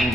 Well,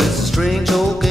it's a strange old.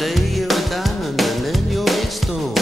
Someday you're a diamond and then you'll be stone.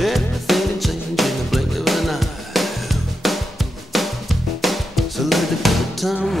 Everything can change in the blink of an eye. So let it be the time.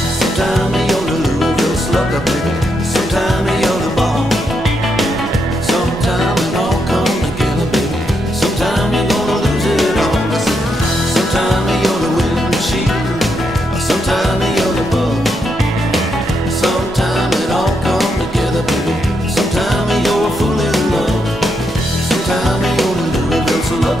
look.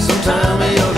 Sometime eh, you